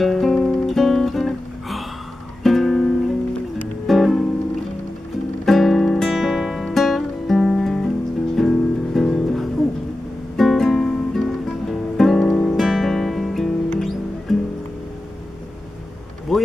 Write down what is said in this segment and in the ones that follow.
Voy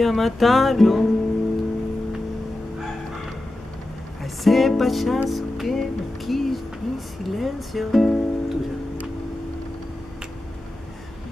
a matarlo a ese payaso que maquilla mi silencio.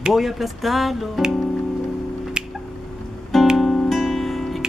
Voy a aplastarlo.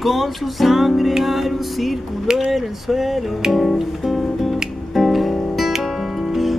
Con su sangre haré un círculo en el suelo.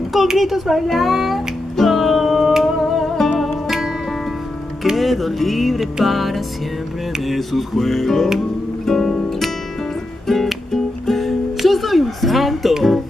Con gritos bailando. Quedo libre para siempre de sus juegos. Yo soy un santo.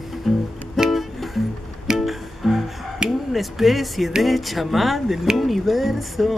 Una especie de chamán del universo.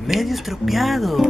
Medio estropeado.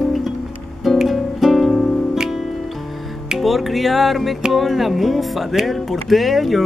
por criarme con la mufa del porteño.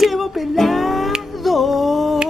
Llevo pelado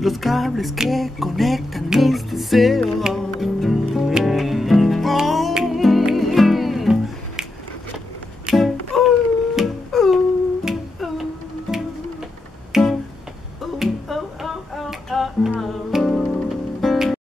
los cables que conectan mis deseos.